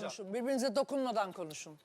Konuşun. Birbirinize dokunmadan konuşun.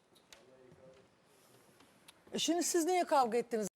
E şimdi siz niye kavga ettiniz?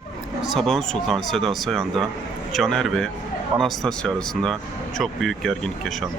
Sabahın Sultan Seda Sayan'da Caner ve Anastasya arasında çok büyük gerginlik yaşandı.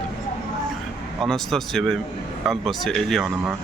Anastasya ve Elbase Eli Hanım'a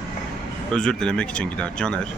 özür dilemek için gider Caner.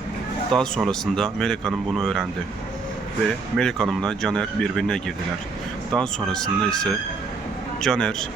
Daha sonrasında Melek Hanım bunu öğrendi. Ve Melek Hanım'la Caner birbirine girdiler. Daha sonrasında ise Caner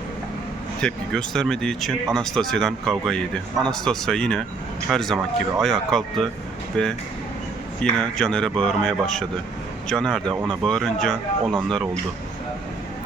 tepki göstermediği için Anastasya'dan kavga yedi. Anastasya yine her zaman gibi ayağa kalktı ve yine Caner'e bağırmaya başladı. Caner de ona bağırınca olanlar oldu.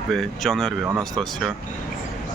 Ve Caner ve Anastasya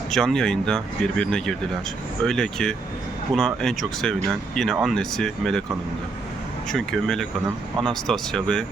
canlı yayında birbirine girdiler. Öyle ki buna en çok sevinen yine annesi Melek Hanım'dı. Çünkü Melek Hanım Anastasya ve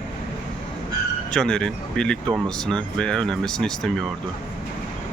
Caner'in birlikte olmasını ve evlenmesini istemiyordu.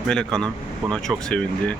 Melek Hanım buna çok sevindi.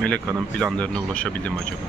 Melek Hanım planlarına ulaşabildi mi acaba?